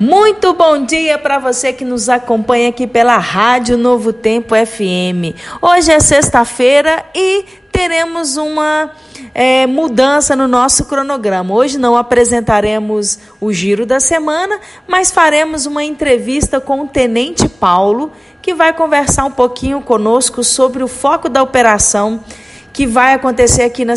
Muito bom dia para você que nos acompanha aqui pela Rádio Novo Tempo FM. Hoje é sexta-feira e teremos uma é, mudança no nosso cronograma. Hoje não apresentaremos o giro da semana, mas faremos uma entrevista com o Tenente Paulo, que vai conversar um pouquinho conosco sobre o foco da operação que vai acontecer aqui na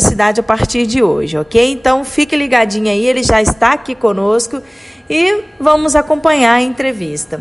cidade a partir de hoje, ok? Então fique ligadinho aí, ele já está aqui conosco e vamos acompanhar a entrevista.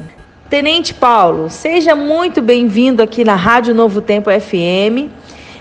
Tenente Paulo, seja muito bem-vindo aqui na Rádio Novo Tempo FM.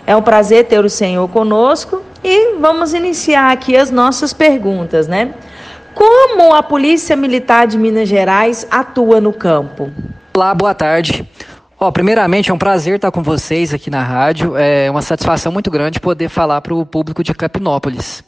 É um prazer ter o senhor conosco e vamos iniciar aqui as nossas perguntas, né? Como a Polícia Militar de Minas Gerais atua no campo? Olá, boa tarde. Ó, primeiramente, é um prazer estar com vocês aqui na rádio. É uma satisfação muito grande poder falar para o público de Capinópolis.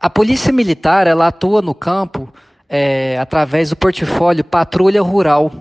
A Polícia Militar ela atua no campo é, através do portfólio Patrulha Rural.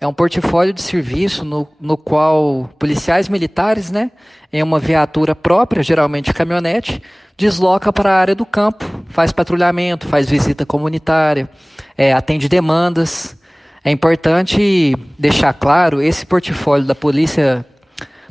É um portfólio de serviço no, no qual policiais militares, né, em uma viatura própria, geralmente caminhonete, desloca para a área do campo, faz patrulhamento, faz visita comunitária, é, atende demandas. É importante deixar claro, esse portfólio da Polícia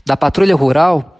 da Patrulha Rural,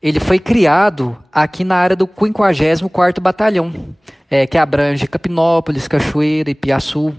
ele foi criado aqui na área do 54º Batalhão, é, que abrange Capinópolis, Cachoeira e Piaçu.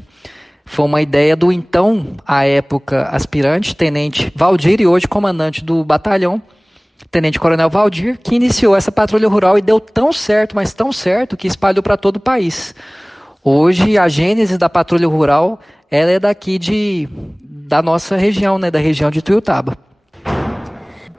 Foi uma ideia do então, à época, aspirante, tenente Valdir, e hoje comandante do batalhão, tenente coronel Valdir, que iniciou essa patrulha rural e deu tão certo, mas tão certo, que espalhou para todo o país. Hoje, a gênese da patrulha rural ela é daqui de, da nossa região, né, da região de Tuiutaba.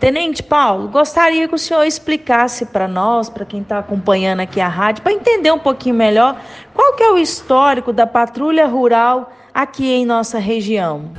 Tenente Paulo, gostaria que o senhor explicasse para nós, para quem está acompanhando aqui a rádio, para entender um pouquinho melhor, qual que é o histórico da patrulha rural aqui em nossa região.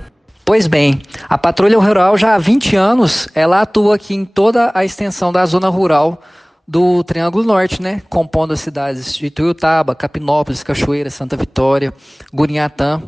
Pois bem, a patrulha rural já há 20 anos, ela atua aqui em toda a extensão da zona rural do Triângulo Norte, né, compondo as cidades de Tuiutaba, Capinópolis, Cachoeira, Santa Vitória, Gurinhatã.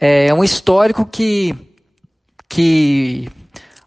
É um histórico que, que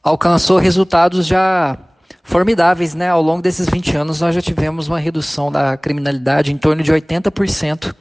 alcançou resultados já formidáveis, né? Ao longo desses 20 anos, nós já tivemos uma redução da criminalidade em torno de 80%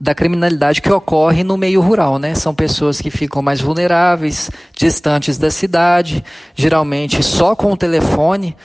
da criminalidade que ocorre no meio rural, né? São pessoas que ficam mais vulneráveis, distantes da cidade, geralmente só com o telefone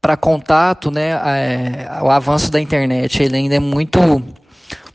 para contato, né? É, o avanço da internet ele ainda é muito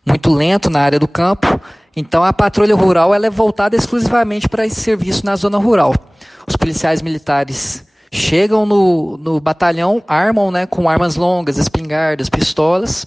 muito lento na área do campo então a patrulha rural ela é voltada exclusivamente para esse serviço na zona rural. Os policiais militares chegam no, no batalhão, armam né, com armas longas, espingardas, pistolas,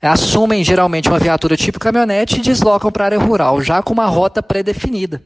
assumem geralmente uma viatura tipo caminhonete e deslocam para a área rural, já com uma rota pré-definida.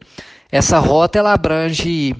Essa rota ela abrange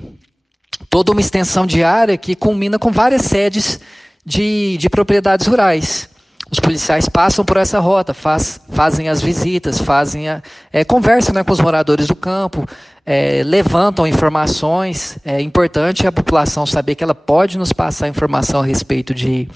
toda uma extensão de área que culmina com várias sedes de, de propriedades rurais. Os policiais passam por essa rota, faz, fazem as visitas, fazem a, é, conversam né, com os moradores do campo, é, levantam informações. É importante a população saber que ela pode nos passar informação a respeito de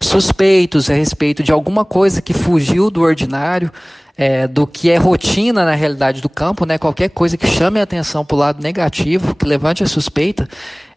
suspeitos, a respeito de alguma coisa que fugiu do ordinário, é, do que é rotina na realidade do campo, né? qualquer coisa que chame a atenção para o lado negativo, que levante a suspeita,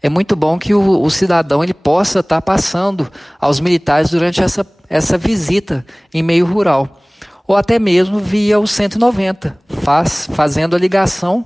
é muito bom que o, o cidadão ele possa estar tá passando aos militares durante essa, essa visita em meio rural. Ou até mesmo via o 190, faz, fazendo a ligação,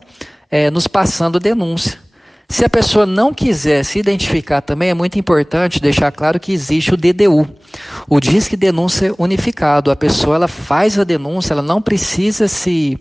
é, nos passando denúncia. Se a pessoa não quiser se identificar também, é muito importante deixar claro que existe o DDU, o Disque Denúncia Unificado. A pessoa ela faz a denúncia, ela não precisa se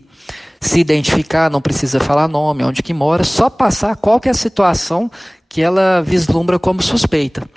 se identificar, não precisa falar nome, onde que mora, só passar qual que é a situação que ela vislumbra como suspeita.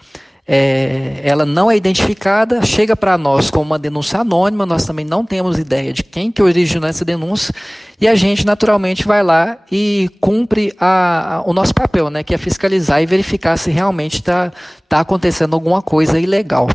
É, ela não é identificada, chega para nós com uma denúncia anônima, nós também não temos ideia de quem que originou essa denúncia, e a gente naturalmente vai lá e cumpre a, a, o nosso papel, né, que é fiscalizar e verificar se realmente está tá acontecendo alguma coisa ilegal.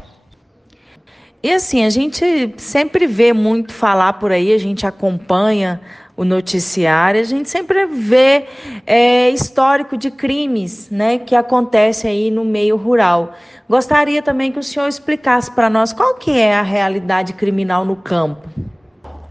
E assim, a gente sempre vê muito falar por aí, a gente acompanha o noticiário, a gente sempre vê é, histórico de crimes né, que acontecem aí no meio rural. Gostaria também que o senhor explicasse para nós qual que é a realidade criminal no campo.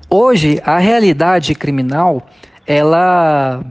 Hoje, a realidade criminal, ela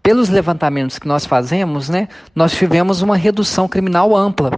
pelos levantamentos que nós fazemos, né, nós tivemos uma redução criminal ampla.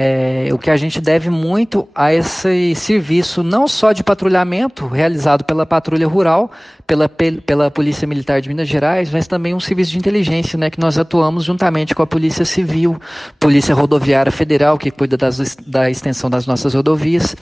É, o que a gente deve muito a esse serviço, não só de patrulhamento realizado pela Patrulha Rural, pela, pela Polícia Militar de Minas Gerais, mas também um serviço de inteligência, né, que nós atuamos juntamente com a Polícia Civil, Polícia Rodoviária Federal, que cuida das, da extensão das nossas rodovias.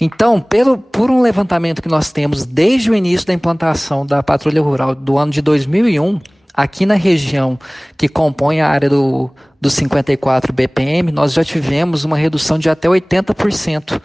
Então, pelo, por um levantamento que nós temos desde o início da implantação da Patrulha Rural do ano de 2001, aqui na região que compõe a área do, do 54 BPM, nós já tivemos uma redução de até 80%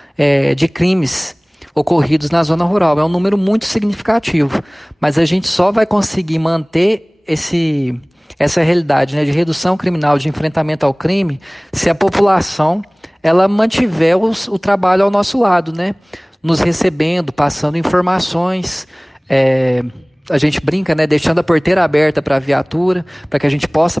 é, de crimes ocorridos na zona rural. É um número muito significativo, mas a gente só vai conseguir manter esse, essa realidade né, de redução criminal, de enfrentamento ao crime, se a população ela mantiver os, o trabalho ao nosso lado, né, nos recebendo, passando informações. É, a gente brinca, né, deixando a porteira aberta para a viatura, para que a gente possa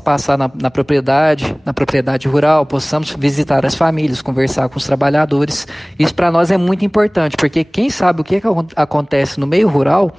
passar na, na, propriedade, na propriedade rural, possamos visitar as famílias, conversar com os trabalhadores. Isso para nós é muito importante, porque quem sabe o que, que acontece no meio rural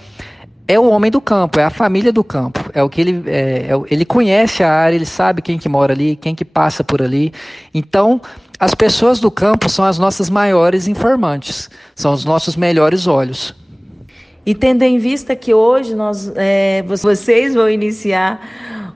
é o homem do campo, é a família do campo, é o que ele, é, é, ele conhece a área, ele sabe quem que mora ali, quem que passa por ali. Então, as pessoas do campo são as nossas maiores informantes, são os nossos melhores olhos. E tendo em vista que hoje nós, é, vocês vão iniciar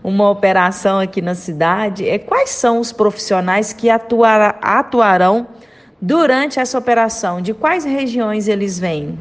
uma operação aqui na cidade, é, quais são os profissionais que atuar, atuarão durante essa operação? De quais regiões eles vêm?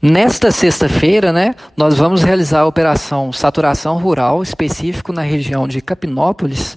Nesta sexta-feira, né, nós vamos realizar a operação Saturação Rural, específico na região de Capinópolis.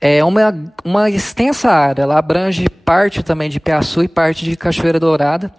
É uma, uma extensa área, ela abrange parte também de Piaçu e parte de Cachoeira Dourada.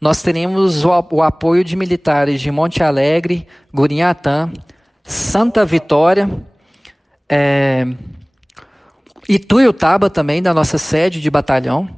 Nós teremos o, apoio de militares de Monte Alegre, Gurinhatã, Santa Vitória, é, Ituiutaba também, da nossa sede de batalhão,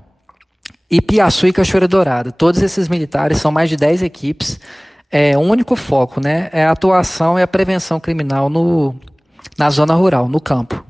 e Piaçu e Cachoeira Dourada. Todos esses militares são mais de 10 equipes. É, o único foco né, é a atuação e a prevenção criminal no, na zona rural, no campo.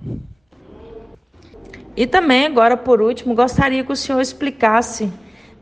E também, agora por último, gostaria que o senhor explicasse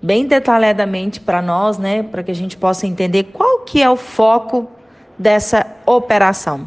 bem detalhadamente para nós, né, para que a gente possa entender qual que é o foco dessa operação.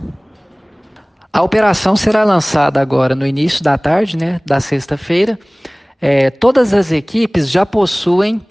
A operação será lançada agora no início da tarde, né, da sexta-feira. É, todas as equipes já possuem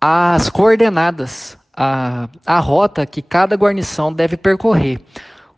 as coordenadas, a, a rota que cada guarnição deve percorrer.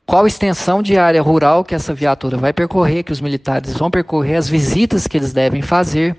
Qual extensão de área rural que essa viatura vai percorrer, que os militares vão percorrer, as visitas que eles devem fazer,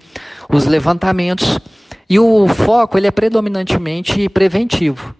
os levantamentos e o foco ele é predominantemente preventivo.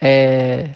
É,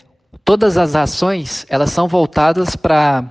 todas as ações elas são voltadas para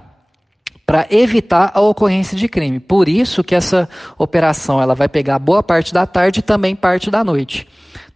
para evitar a ocorrência de crime. Por isso que essa operação ela vai pegar boa parte da tarde e também parte da noite.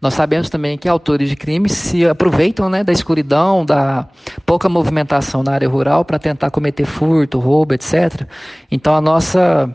Nós sabemos também que autores de crimes se aproveitam né, da escuridão, da pouca movimentação na área rural para tentar cometer furto, roubo, etc. Então a nossa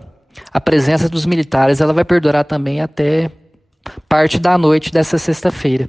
a presença dos militares ela vai perdurar também até parte da noite dessa sexta-feira.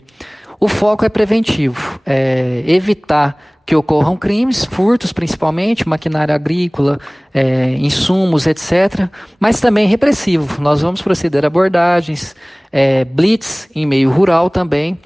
O foco é preventivo, é evitar que ocorram crimes, furtos principalmente, maquinária agrícola, é, insumos, etc., mas também repressivo. Nós vamos proceder a abordagens, é, blitz em meio rural também,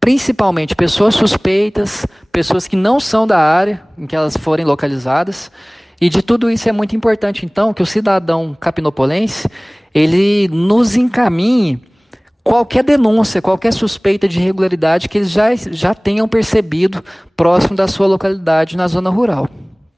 principalmente pessoas suspeitas, pessoas que não são da área em que elas forem localizadas. E de tudo isso é muito importante, então, que o cidadão capinopolense ele nos encaminhe qualquer denúncia, qualquer suspeita de irregularidade que eles já, já tenham percebido próximo da sua localidade na zona rural.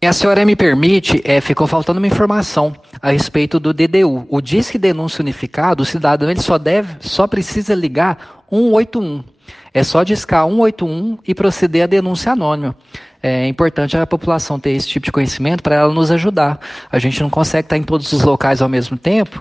E a senhora me permite, é, ficou faltando uma informação a respeito do DDU. O Disque Denúncia Unificado, o cidadão ele só deve, só precisa ligar 181. É só discar 181 e proceder à denúncia anônima. É importante a população ter esse tipo de conhecimento para ela nos ajudar. A gente não consegue estar em todos os locais ao mesmo tempo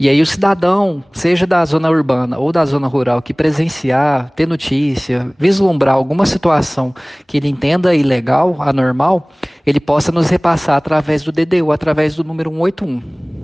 e aí o cidadão, seja da zona urbana ou da zona rural, que presenciar, ter notícia, vislumbrar alguma situação que ele entenda ilegal, anormal, ele possa nos repassar através do DDU, através do número 181.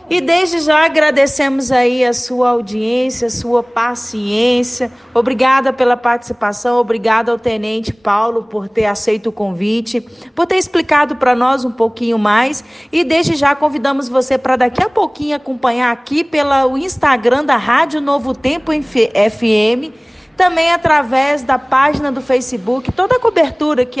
E desde já agradecemos aí a sua audiência, a sua paciência. Obrigada pela participação, obrigada ao Tenente Paulo por ter aceito o convite, por ter explicado para nós um pouquinho mais. E desde já convidamos você para daqui a pouquinho acompanhar aqui pelo Instagram da Rádio Novo Tempo FM também através da página do Facebook, toda a cobertura que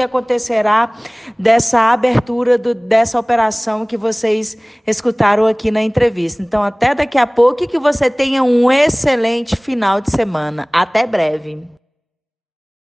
acontecerá dessa abertura do, dessa operação que vocês escutaram aqui na entrevista. Então, até daqui a pouco e que você tenha um excelente final de semana. Até breve.